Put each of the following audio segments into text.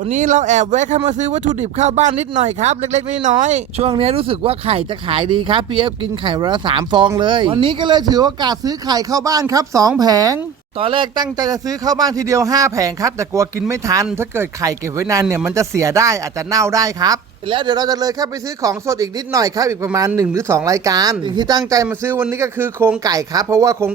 วันนี้เราแอบแวะเข้ามาซื้อวัตถุดิบข้าวบ้านนิดหน่อยครับ เล็กๆน้อยๆช่วงนี้รู้สึกว่าไข่จะขายดีครับพีเอฟกินไข่วันละสามฟองเลย วันนี้ก็เลยถือโอกาสซื้อไข่เข้าบ้านครับสองแผงตอนแรกตั้งใจจะซื้อเข้าบ้านทีเดียว 5 แผงครับ แต่กลัวกินไม่ทัน ถ้าเกิดไข่เก็บไว้นานเนี่ยมันจะเสียได้อาจจะเน่าได้ครับเสร็จแล้วเดี๋ยวเราจะเลยเข้าไปซื้อของสดอีกนิดหน่อยครับอีกประมาณ 1 หรือ 2 รายการสิ่งที่ตั้งใจมาซื้อวันนี้ก็คือโครงไก่ครับ เพราะว่าโครง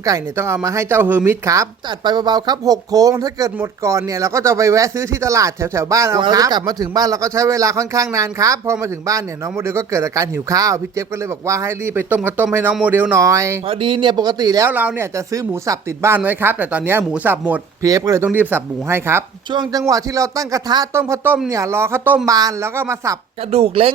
ไก่เนี่ยต้องเอามาให้เจ้าเฮอร์มิตครับจัดไปเบาๆครับหกโครงถ้าเกิดหมดก่อนเนี่ยเราก็จะไปแวะซื้อที่ตลาดแถวๆบ้านเอาครับเราจะกลับมาถึงบ้านเราก็ใช้เวลาค่อนข้างนานครับพอมาถึงบ้านเนี่ยน้องโมเดลก็เกิดอาการหิวข้าวพี่เจฟก็เลยบอกว่าให้รีบไปต้มข้าวต้มให้น้องโมเดลหน่อยพอดีเนี่ยปกติแล้วเราเนี่ยจะซื้อหมูสับติดบ้านไว้ครับแต่ตอนนี้หมูสับหมดพี่เอฟก็เลยต้องรีบสับหมูให้ครับช่วงจังหวะที่เราตั้งกระทะต้มข้าวต้มเนี่ยรอข้าวต้มบานแล้วก็มาสับกระดูกเล้ง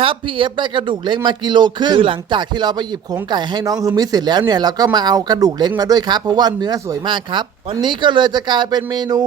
ครับพี่เอฟได้กระดูกเล้งมากิโลครึ่งคือหลังจากที่เราไปหยิบโครงไก่ให้น้องฮือมิเสร็จแล้วเนี่ยเราก็มาเอากระดูกเล้งมาด้วยครับเพราะว่าเนื้อสวยมากครับ วันนี้ก็เลยจะกลายเป็นเมนู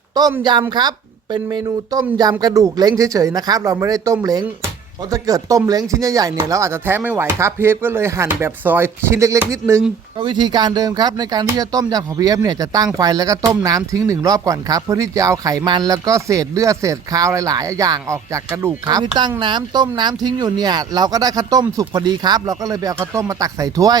ต้มยำครับ เป็นเมนูต้มยำกระดูกเล้งเฉยๆนะครับ เราไม่ได้ต้มเล้ง เพราะถ้าเกิดต้มเล้งชิ้นใหญ่ๆเนี่ยเราอาจจะแท้ไม่ไหวครับพีเอฟก็เลยหั่นแบบซอยชิ้นเล็ก ๆ นิดนึงก็วิธีการเดิมครับในการที่จะต้มยำของพีเอฟเนี่ยจะตั้งไฟแล้วก็ต้มน้ำทิ้งหนึ่งรอบก่อนครับเพื่อที่จะเอาไขมันแล้วก็เศษเลือดเศษคาวหลาย ๆ อย่างออกจากกระดูกครับที่ตั้งน้ำต้มน้ำทิ้งอยู่เนี่ยเราก็ได้ข้าวต้มสุกพอดีครับ เราก็เลยไปเอาข้าวต้มมาตักใส่ถ้วย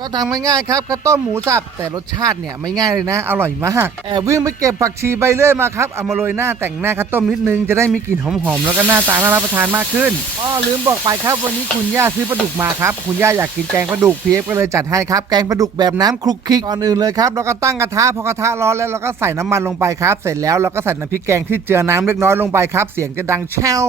ก็ทำง่ายๆครับข้าวต้มหมูสับแต่รสชาติเนี่ยไม่ง่ายเลยนะ อร่อยมากแอบวิ่งไปเก็บผักชีใบเลื่อยมาครับเอามาโรยหน้าแต่งหน้าข้าวต้มนิดนึงจะได้มีกลิ่นหอมๆแล้วก็หน้าตาน่ารับประทานมากขึ้นอ้อลืมบอกไปครับวันนี้คุณย่าซื้อปลาดุกมาครับ คุณย่าอยากกินแกงปลาดุกพีเอฟก็เลยจัดให้ครับแกงปลาดุกแบบน้ำคลุกคลิกก่อนอื่นเลยครับเราก็ตั้งกระทะพอกระทะร้อนแล้วเราก็ใส่น้ำมันลงไปครับ เสร็จแล้วเราก็ใส่น้ำพริกแกงที่เจือน้ำเล็กน้อยลงไปครับ เสียงจะดังแช่ว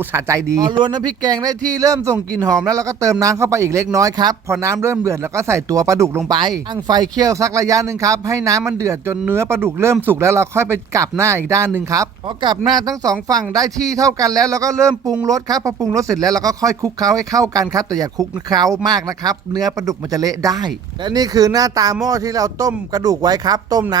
สะใจดีพอรวนน้ำพริกแกงได้ที่เริ่มส่งกลิ่นหอมแล้วเราก็เติมน้ำเข้าไปอีกเล็กน้อยครับพอน้ำเริ่มเดือดเราก็ใส่ตัวปลาดุกลงไปตั้งไฟเคี่ยวสักระยะหนึ่งครับให้น้ำมันเดือดจนเนื้อปลาดุกเริ่มสุกแล้วเราค่อยไปกลับหน้าอีกด้านหนึ่งครับพอกลับหน้าทั้งสองฝั่งได้ที่เท่ากันแล้วเราก็เริ่มปรุงรสครับพอปรุงรสเสร็จแล้วเราก็ค่อยคลุกเคล้าให้เข้ากันครับ แต่อย่าคลุกเคล้ามากนะครับ เนื้อปลาดุกมันจะเละได้ และนี่คือหน้าตาหม้อที่เราต้มกระดูกไว้ครับ ต้มน้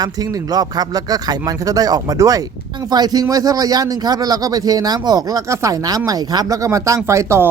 ำทิ้งหนึ่งรอบครับ แล้วก็ไขมันเขาจะได้ออกมาด้วยตั้งไฟทิ้งไว้สักระยะหนึ่งครับ แล้วเราก็ไปเทน้ำออกแล้วก็ใส่น้ำใหม่ครับ แล้วก็มาตั้งไฟต่อ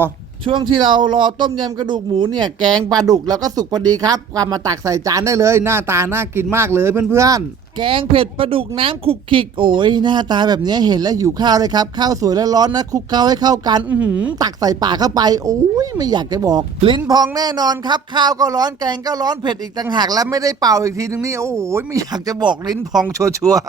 ช่วงที่เรารอต้มยำกระดูกหมูเนี่ยแกงปลาดุกแล้วก็สุกพอดีครับกลับมาตักใส่จานได้เลย หน้าตาน่ากินมากเลยเพื่อนๆ แกงเผ็ดปลาดุกน้ำคลุกคลิกโอ้ยหน้าตาแบบนี้เห็นแล้วหิวข้าวเลยครับข้าวสวยแล้วร้อนนะคลุกเคล้าให้เข้ากันอือหือตักใส่ปากเข้าไป โอ้ยไม่อยากจะบอก ลิ้นพองแน่นอนครับ ข้าวก็ร้อนแกงก็ร้อนเผ็ดอีกต่างหากแล้วไม่ได้เป่าอีกทีนึงนี่โอ้ยไม่อยากจะบอกลิ้นพองชัวร์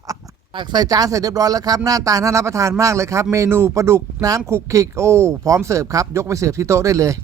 ๆตักใส่จานเสร็จเรียบร้อยแล้วครับ หน้าตาน่ารับประทานมากเลยครับ เมนูปลาดุกน้ำคลุกคลิกโอ้พร้อมเสิร์ฟครับ ยกไปเสิร์ฟที่โต๊ะได้เลย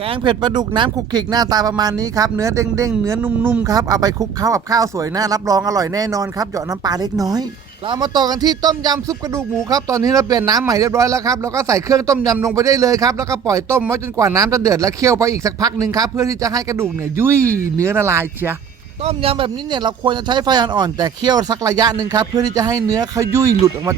แกงเผ็ดปลาดุกน้ำคุกคิกหน้าตาประมาณนี้ครับเนื้อเด้งๆเนื้อนุ่มๆครับเอาไปคลุกข้าวกับข้าวสวยน่ารับรองอร่อยแน่นอนครับเหยาะน้ำปลาเล็กน้อย เรามาต่อกันที่ต้มยำซุปกระดูกหมูครับตอนนี้เราเปลี่ยนน้ำใหม่เรียบร้อยแล้วครับแล้วก็ใส่เครื่องต้มยำลงไปได้เลยครับแล้วก็ปล่อยต้มไว้จนกว่าน้ำจะเดือดแล้วเคี่ยวไปอีกสักพักหนึ่งครับเพื่อที่จะให้กระดูกเนี่ยยุ่ยเนื้อละลายเชียต้มยำแบบนี้เนี่ยเราควรจะใช้ไฟอ่อนๆแต่เคี่ยวสักระยะหนึ่งครับเพื่อที่จะให้เนื้อเขายุ่ยหลุดออกมา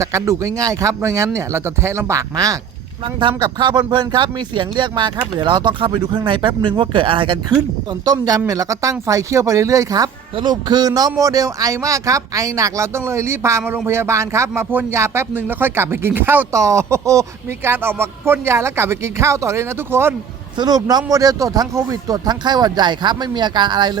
จากกระดูกง่ายๆครับไม่งั้นเนี่ยเราจะแทะลำบากมาก กำลังทำกับข้าวเพลินๆครับ มีเสียงเรียกมาครับเดี๋ยวเราต้องเข้าไปดูข้างในแป๊บหนึ่งว่าเกิดอะไรกันขึ้นส่วนต้มยำเนี่ยเราก็ตั้งไฟเคี่ยวไปเรื่อยๆครับสรุปคือน้องโมเดลไอมากครับ ไอหนักเราต้องเลยรีบพามาโรงพยาบาลครับ มาพ่นยาแป๊บหนึ่งแล้วค่อยกลับไปกินข้าวต่อโอ้โหมีการออกมาพ่นยาแล้วกลับไปกินข้าวต่อเลยนะทุกคน สรุปน้องโมเดลตรวจทั้งโควิดตรวจทั้งไข้หวัดใหญ่ครับไม่มีอาการอะไรเ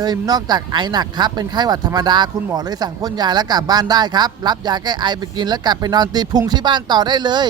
ลย นอกจากไอหนักครับเป็นไข้หวัดธรรมดาคุณหมอเลยสั่งพ่นยาแล้วกลับบ้านได้ครับรับยาแก้ไอไปกินแล้วกลับไปนอนตีพุงที่บ้านต่อได้เลย